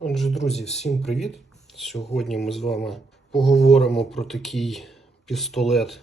Отже, друзі, всім привіт! Сьогодні ми з вами поговоримо про такий пістолет,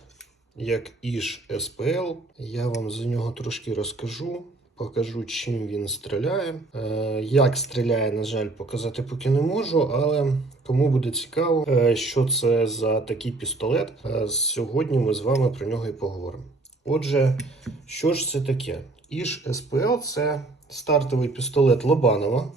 як Іж СПЛ. Я вам за нього трошки розкажу, покажу, чим він стріляє. Е, Як стріляє, на жаль, показати поки не можу, але кому буде цікаво, е, що це за такий пістолет, е, сьогодні ми з вами про нього і поговоримо. Отже, що ж це таке? Іж СПЛ це стартовий пістолет Лобанова.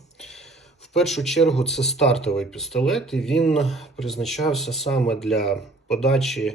В першу чергу це стартовий пістолет, і він призначався саме для подачі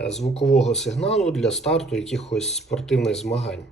е, звукового сигналу для старту якихось спортивних змагань.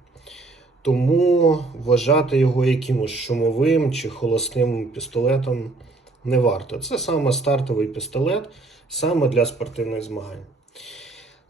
Тому вважати його якимось шумовим чи холостим пістолетом не варто. Це саме стартовий пістолет саме для спортивних змагань.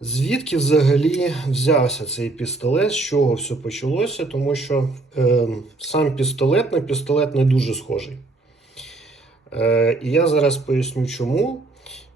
Звідки взагалі взявся цей пістолет, з чого все почалося? Тому що е, сам пістолет на пістолет не дуже схожий. Е, і я зараз поясню, чому.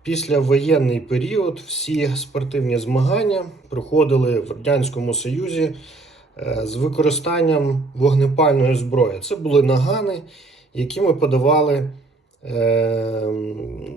Після воєнний період всі спортивні змагання проходили в Радянському Союзі е, з використанням вогнепальної зброї. Це були нагани, які ми подавали е,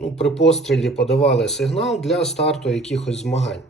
ну, при пострілі подавали сигнал для старту якихось змагань.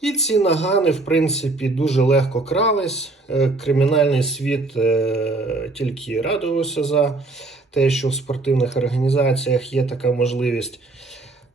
І ці нагани, в принципі, дуже легко крались. Е, Кримінальний світ е, тільки радувався за те, що в спортивних організаціях є така можливість.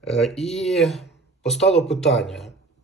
Е, І постало питання: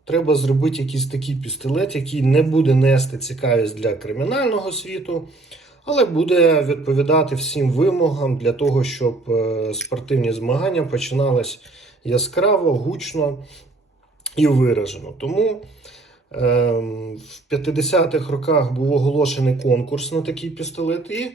треба зробити якийсь такий пістолет, який не буде нести цікавість для кримінального світу, але буде відповідати всім вимогам для того, щоб спортивні змагання починались яскраво, гучно і виражено. Тому ем, в 50-х роках був оголошений конкурс на такий пістолет, і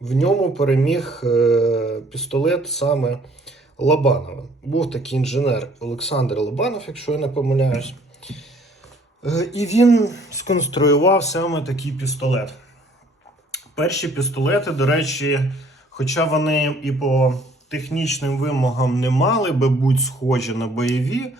в ньому переміг е, пістолет саме Лобанова. Був такий інженер Олександр Лобанов, якщо я не помиляюсь. Е, І він сконструював саме такий пістолет. Перші пістолети, до речі, хоча вони і по технічним вимогам не мали би бути схожі на бойові,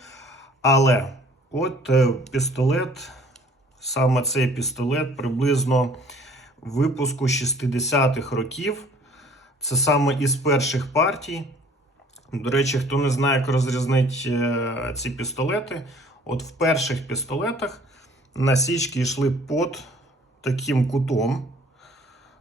але от е, пістолет, саме цей пістолет, приблизно випуску 60-х років. Це саме із перших партій. До речі, хто не знає, як розрізнити е, ці пістолети, от в перших пістолетах насічки йшли під таким кутом.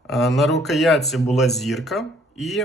Е, На рукоятці була зірка, і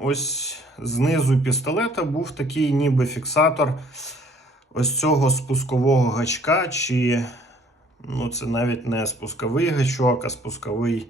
ось знизу пістолета був такий ніби фіксатор ось цього спускового гачка, чи ну, це навіть не спусковий гачок, а спусковий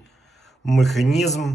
механізм.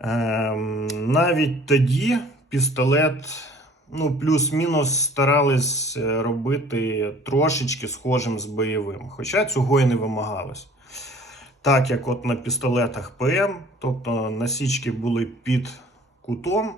Ем, навіть тоді пістолет, ну, плюс-мінус старались е, робити трошечки схожим з бойовим, хоча цього і не вимагалось. Так як от на пістолетах ПМ, тобто насічки були під кутом,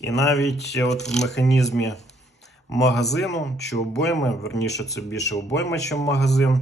і навіть от в механізмі магазину чи обойми, верніше, це більше обойма, ніж магазин,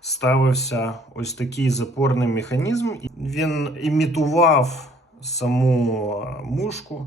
ставився ось такий запорний механізм. Він імітував саму мушку.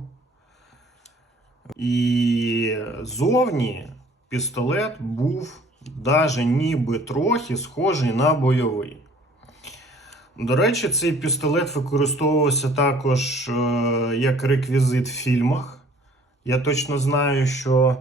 І зовні пістолет був даже ніби трохи схожий на бойовий. До речі, цей пістолет використовувався також е, як реквізит в фільмах. Я точно знаю, що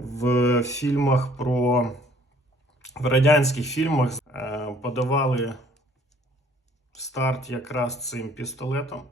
в фільмах про в радянських фільмах е, подавали старт якраз цим пістолетом.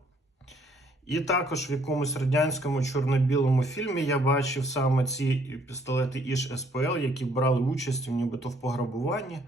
І також в якомусь радянському чорно-білому фільмі я бачив саме ці пістолети Іж СПЛ, які брали участь нібито в пограбуванні.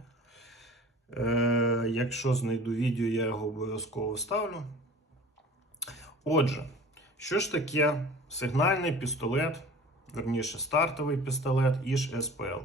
Е, якщо знайду відео, я його обов'язково вставлю. Отже, що ж таке сигнальний пістолет, верніше стартовий пістолет Іж СПЛ?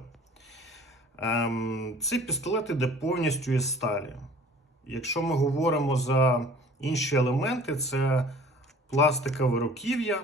Ем, цей пістолет іде повністю із сталі. Якщо ми говоримо за інші елементи, це пластикове руків'я.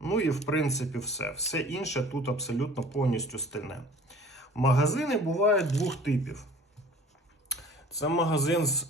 Ну і в принципі все. Все інше тут абсолютно повністю стильне. Магазини бувають двох типів. Це магазин з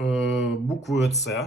е, буквою С.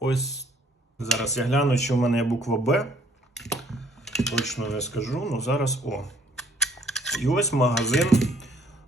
Ось зараз я гляну, чи в мене є буква Б. Точно не скажу, ну зараз О. І ось магазин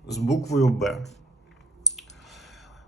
з буквою Б.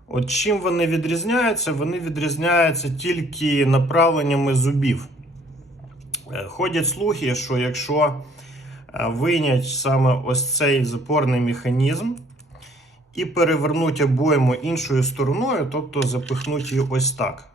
От чим вони відрізняються? Вони відрізняються тільки направленнями зубів. Е, Ходять слухи, що якщо е, вийнять саме ось цей запорний механізм і перевернуть обойму іншою стороною, тобто запихнуть її ось так,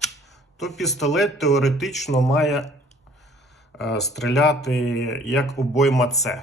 то пістолет теоретично має стріляти як обойма С.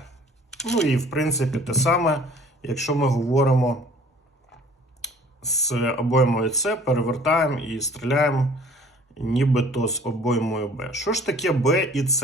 Ну і в принципі те саме, якщо ми говоримо з обоймою С, перевертаємо і стріляємо нібито з обоймою Б. Що ж таке Б і С?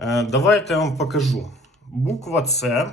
Е, Давайте я вам покажу. Буква С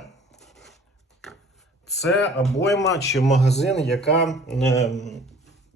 це обойма чи магазин, яка е,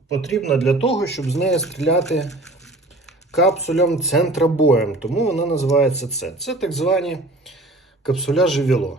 потрібна для того, щоб з неї стріляти капсулем центробоєм. Тому вона називається С. Це так звані капсуля живіло.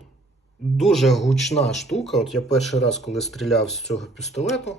Дуже гучна штука. От я перший раз, коли стріляв з цього пістолету,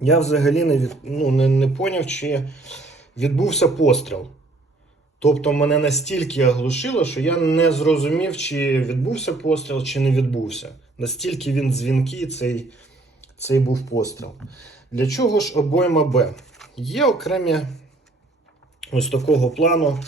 я взагалі не, від, ну, не, не поняв, чи відбувся постріл. Тобто мене настільки оглушило, що я не зрозумів, чи відбувся постріл, чи не відбувся. Настільки він дзвінкий, цей, цей був постріл. Для чого ж обойма Б? Є окремі ось такого плану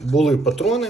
були патрони.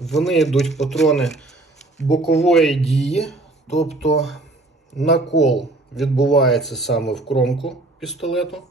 Вони йдуть патрони бокової дії, тобто накол відбувається саме в кромку пістолету,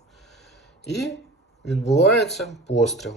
і відбувається постріл.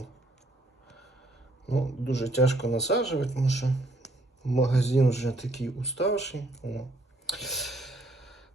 Ну, Дуже тяжко насаджувати, тому що магазин вже такий уставший.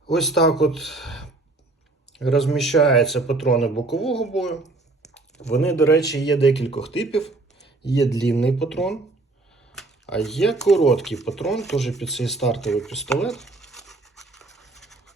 Ось так от розміщаються патрони бокового бою. Вони, до речі, є декількох типів. Є длінний патрон, а є короткий патрон, теж під цей стартовий пістолет.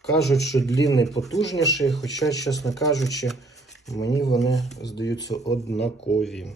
Кажуть, що длінний потужніший, хоча, чесно кажучи, мені вони здаються однакові.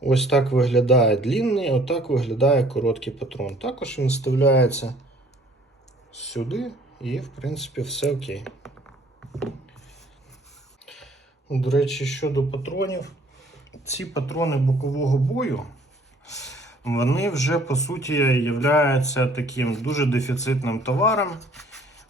Ось так виглядає длінний, отак виглядає короткий патрон. Також він вставляється сюди і, в принципі, все окей. До речі, щодо патронів, ці патрони бокового бою, вони вже по суті являються таким дуже дефіцитним товаром.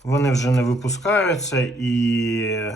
Вони вже не випускаються і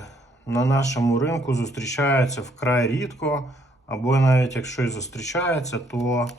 на нашому ринку зустрічаються вкрай рідко. Або навіть якщо і зустрічається, то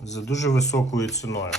за дуже високою ціною.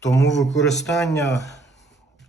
Тому використання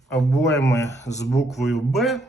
обоями з буквою Б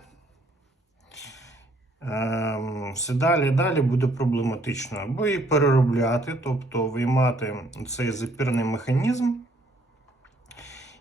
все далі далі буде проблематично. Або її переробляти, тобто виймати цей запірний механізм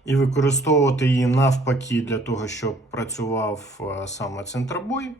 і використовувати її навпаки для того, щоб працював е, саме центробой.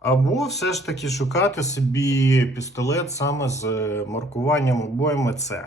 Або все ж таки шукати собі пістолет саме з маркуванням обоями С.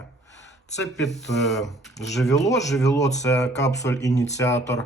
Це під е, живіло. Живіло це капсуль-ініціатор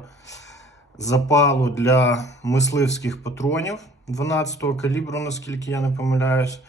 запалу для мисливських патронів 12-го калібру, наскільки я не помиляюсь.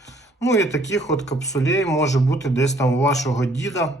Ну і таких от капсулей може бути десь там у вашого діда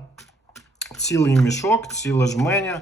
цілий мішок, ціла жменя.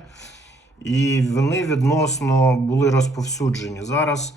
І вони відносно були розповсюджені. Зараз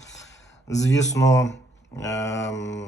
звісно, ем,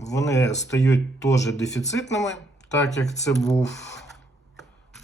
вони стають теж дефіцитними, так як це був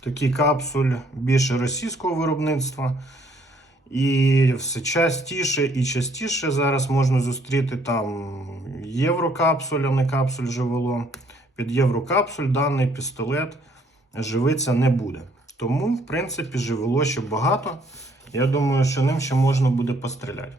такий капсуль більше російського виробництва. І все частіше і частіше зараз можна зустріти там єврокапсуль, а не капсуль живело. Під єврокапсуль даний пістолет живиться не буде. Тому, в принципі, живело ще багато. Я думаю, що ним ще можна буде постріляти.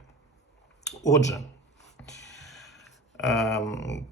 Отже, ем,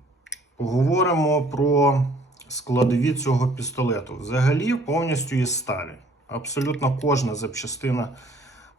говоримо про складові цього пістолету. Взагалі, повністю із сталі. Абсолютно кожна запчастина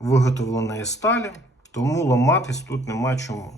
виготовлена із сталі, тому ламатись тут нема чому.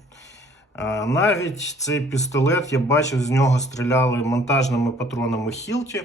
Е, навіть цей пістолет, я бачив, з нього стріляли монтажними патронами Хілті.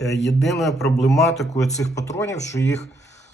Е, Єдиною проблематикою цих патронів, що їх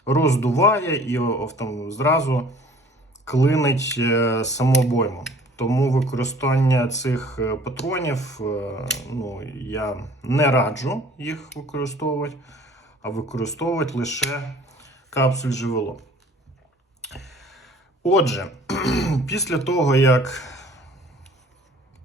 роздуває і там, зразу клинить е, самообойму. Тому використання цих патронів ну, я не раджу їх використовувати, а використовувати лише капсуль живело. Отже, після того, як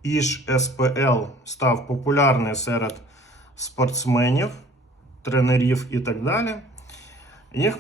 Іж СПЛ став популярний серед спортсменів, тренерів і так далі. їх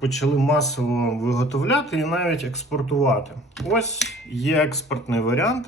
почали масово виготовляти і навіть експортувати. Ось є експортний варіант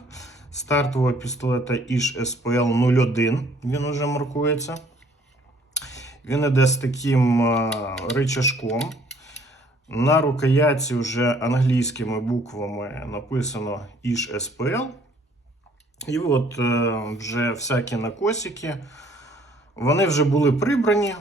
стартового пістолета Ish SPL 01. Він уже маркується. Він іде з таким а, ричажком. На рукоятці вже англійськими буквами написано Ish SPL. І от е, вже всякі накосики. Вони вже були прибрані.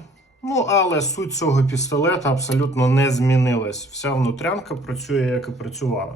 Ну, але суть цього пістолета абсолютно не змінилась. Вся внутрянка працює, як і працювала.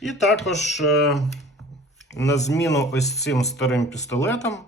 І також е, на зміну ось цим старим пістолетам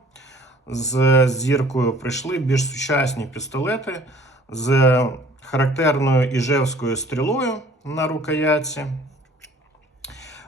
з зіркою прийшли більш сучасні пістолети з характерною іжевською стрілою на рукоятці.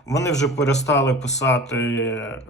Вони вже перестали писати е,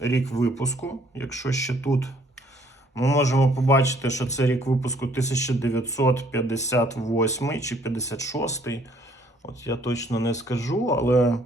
рік випуску. Якщо ще тут ми можемо побачити, що це рік випуску 1958 чи 56. От я точно не скажу, але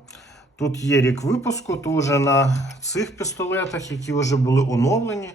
тут є рік випуску, то вже на цих пістолетах, які вже були оновлені,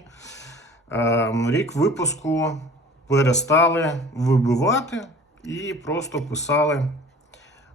ем, рік випуску перестали вибивати і просто писали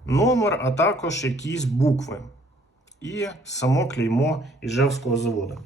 номер, а також якісь букви. І само клеймо Іжевського заводу.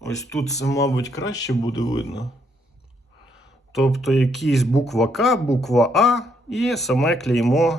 Ось тут це, мабуть, краще буде видно. Тобто якісь буква К, буква А і саме клеймо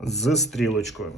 з стрілочкою.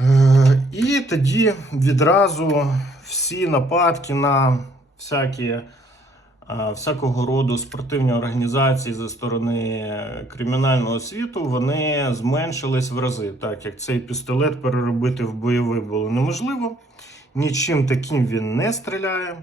Е, І тоді відразу всі нападки на всякі, е, всякого роду спортивні організації зі сторони кримінального світу вони зменшились в рази, так як цей пістолет переробити в бойовий було неможливо. Нічим таким він не стріляє.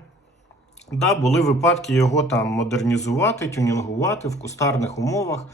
Да, були випадки його там модернізувати, тюнінгувати в кустарних умовах.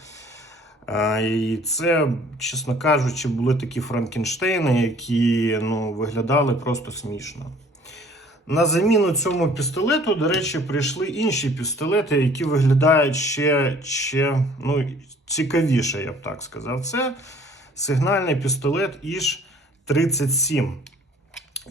І це, чесно кажучи, були такі Франкенштейни, які ну, виглядали просто смішно. На заміну цьому пістолету, до речі, прийшли інші пістолети, які виглядають ще, ще ну, цікавіше, я б так сказав. Це сигнальний пістолет Іж 37.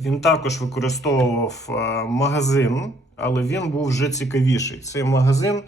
Він також використовував е, магазин, але він був вже цікавіший. Цей магазин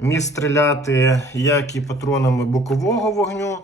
міг стріляти як і патронами бокового вогню,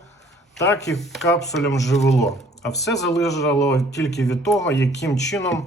так і капсулем живело. А все залежало тільки від того, яким чином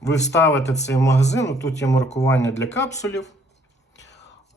ви вставите цей магазин. Тут є маркування для капсулів.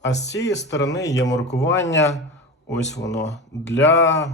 А з цієї сторони є маркування, ось воно, для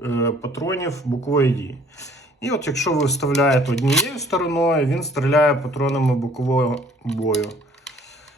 е, патронів бокової дії. І от якщо ви вставляєте однією стороною, він стріляє патронами бокового бою.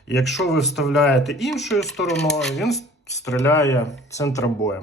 Якщо ви вставляєте іншою стороною, він стріляє центробоєм.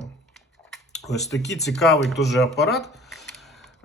Ось такий цікавий теж апарат.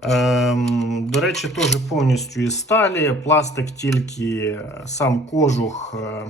Ем, до речі, теж повністю із сталі. Пластик тільки сам кожух е,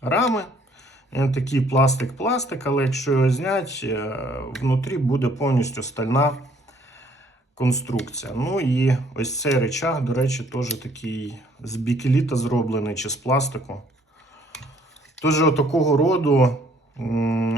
рами. Він такий пластик-пластик, але якщо його зняти, е, внутрі буде повністю стальна конструкція. Ну і ось цей речах, до речі, теж такий з бікеліта зроблений чи з пластику. Тож такого роду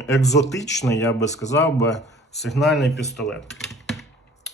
екзотичний, я би сказав, би, сигнальний пістолет.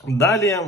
Далі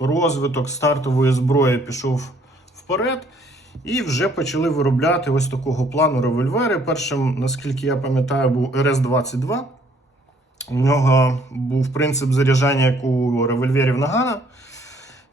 розвиток стартової зброї пішов вперед. І вже почали виробляти ось такого плану револьвери. Першим, наскільки я пам'ятаю, був РС-22. У нього був принцип заряджання, як у револьверів Нагана.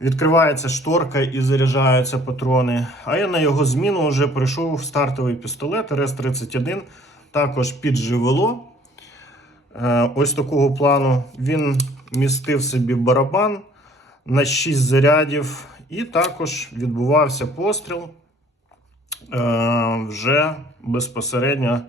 Відкривається шторка і заряджаються патрони. А я на його зміну вже прийшов стартовий пістолет РС-31, також під живело. Е, Ось такого плану. Він містив собі барабан на 6 зарядів, і також відбувався постріл е, вже безпосередньо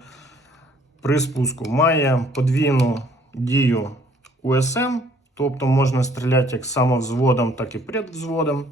при спуску. Має подвійну дію УСМ, тобто можна стріляти як самовзводом, так і предвзводом.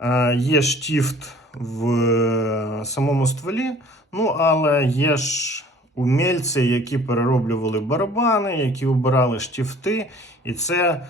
Е, Є штіфт в е, самому стволі, ну але є ж умільці, які перероблювали барабани, які обирали штіфти, і це.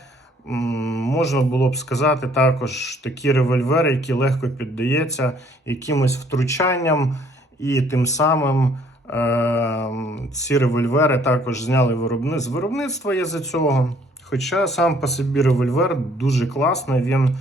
Можна було б сказати також такі револьвери, які легко піддаються якимось втручанням, і тим самим е, ці револьвери також зняли виробни... з виробництва є за цього. Хоча сам по собі револьвер дуже класний, він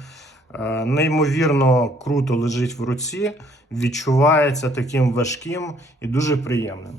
Е, Неймовірно круто лежить в руці, відчувається таким важким і дуже приємним.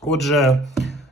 Отже,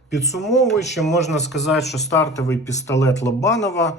підсумовуючи, можна сказати, що стартовий пістолет Лобанова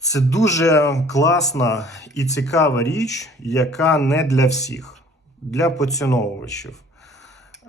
це дуже класна і цікава річ, яка не для всіх, для поціновувачів.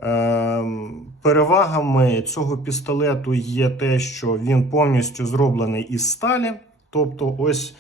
Ем, Перевагами цього пістолету є те, що він повністю зроблений із сталі. Тобто, ось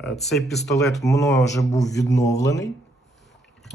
е, цей пістолет мною вже був відновлений.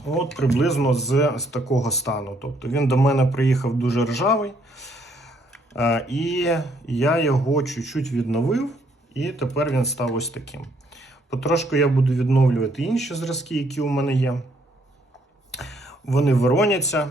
От приблизно з, з такого стану. Тобто він до мене приїхав дуже ржавий. Е, І я його чуть-чуть відновив, і тепер він став ось таким. Потрошку я буду відновлювати інші зразки, які у мене є. Вони вороняться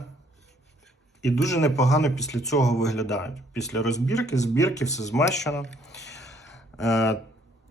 і дуже непогано після цього виглядають. Після розбірки, збірки, все змащено. Е,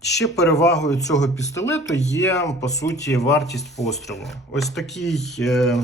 Ще перевагою цього пістолету є, по суті, вартість пострілу. Ось такий е,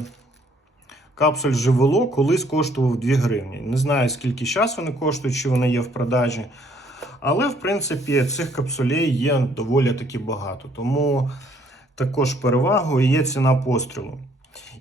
капсуль живело колись коштував 2 гривні. Не знаю, скільки зараз вони коштують, чи вони є в продажі. Але, в принципі, цих капсулей є доволі таки багато. Тому також перевагою є ціна пострілу.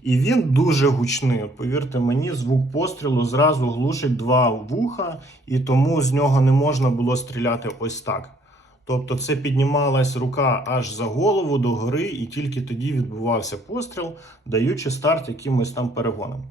І він дуже гучний. От повірте мені, звук пострілу зразу глушить два вуха, і тому з нього не можна було стріляти ось так. Тобто це піднімалась рука аж за голову до гори, і тільки тоді відбувався постріл, даючи старт якимось там перегонам.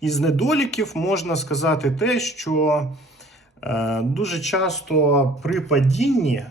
Із недоліків можна сказати те, що е, дуже часто при падінні,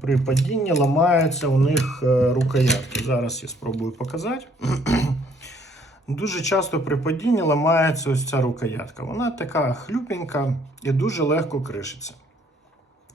при падінні ламаються у них е, рукоятки. Зараз я спробую показати. Дуже часто при падінні ламається ось ця рукоятка. Вона така хлюпенька і дуже легко кришиться.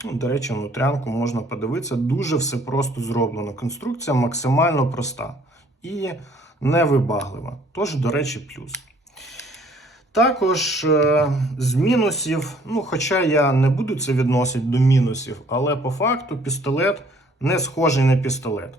Ну, До речі, внутрянку можна подивитися, дуже все просто зроблено. Конструкція максимально проста і невибаглива. Тож, до речі, плюс. Також е, з мінусів, ну, хоча я не буду це відносити до мінусів, але по факту пістолет не схожий на пістолет.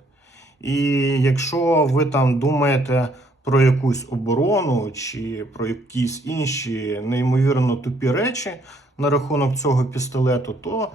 І якщо ви там думаєте про якусь оборону чи про якісь інші неймовірно тупі речі на рахунок цього пістолету, то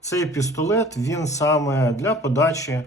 цей пістолет він саме для подачі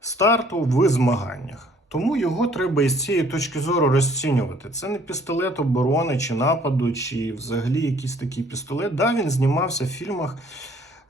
старту в змаганнях. Тому його треба із цієї точки зору розцінювати. Це не пістолет оборони чи нападу, чи взагалі якийсь такий пістолет. Да, він знімався в фільмах.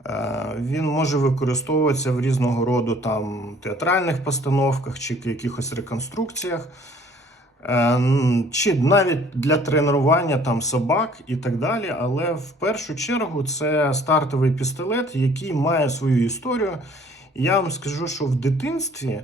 Е, Він може використовуватися в різного роду там театральних постановках чи якихось реконструкціях, Е, чи навіть для тренування там собак і так далі. Але в першу чергу це стартовий пістолет, який має свою історію. Я вам скажу, що в дитинстві.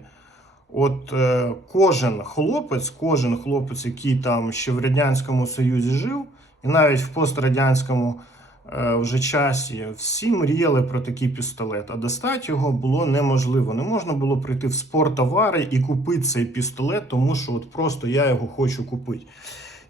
От е, кожен хлопець, кожен хлопець, який там ще в Радянському Союзі жив, і навіть в пострадянському е, вже часі, всі мріяли про такий пістолет. А достати його було неможливо. Не можна було прийти в спорттовари і купити цей пістолет, тому що от просто я його хочу купити.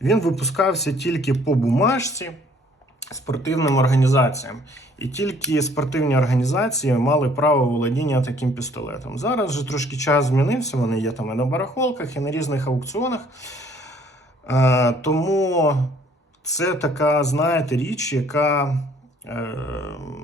Він випускався тільки по бумажці спортивним організаціям. І тільки спортивні організації мали право володіння таким пістолетом. Зараз вже трошки час змінився. Вони є там і на барахолках, і на різних аукціонах. Е, тому це така, знаєте, річ, яка е,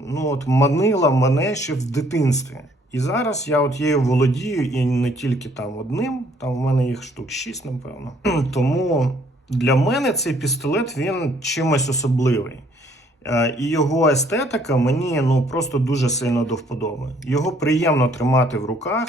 ну, от манила мене ще в дитинстві. І зараз я от її володію і не тільки там одним, там в мене їх штук 6, напевно. Тому для мене цей пістолет він чимось особливий. Е, І його естетика мені ну просто дуже сильно до вподоби. Його приємно тримати в руках.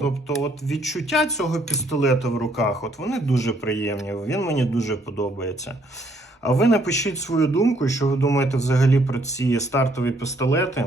Тобто, от відчуття цього пістолета в руках, от вони дуже приємні. Він мені дуже подобається. А ви напишіть свою думку, що ви думаєте взагалі про ці стартові пістолети.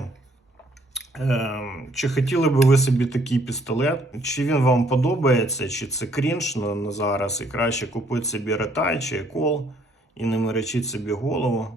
Ем, Чи хотіли би ви собі такий пістолет? Чи він вам подобається, чи це крінж на зараз, і краще купити собі ретай чи екол і не меречіть собі голову.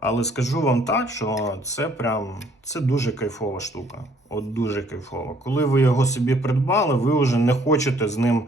Але скажу вам так, що це прям це дуже кайфова штука. От дуже кайфова. Коли ви його собі придбали, ви вже не хочете з ним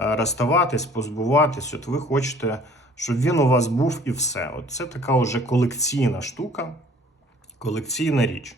е, розставатись, позбуватись. От ви хочете, щоб він у вас був і все. От це така вже колекційна штука, колекційна річ.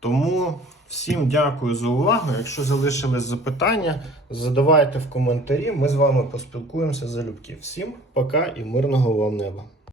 Тому всім дякую за увагу. Якщо залишились запитання, задавайте в коментарі. Ми з вами поспілкуємося залюбки. Всім пока і мирного вам неба!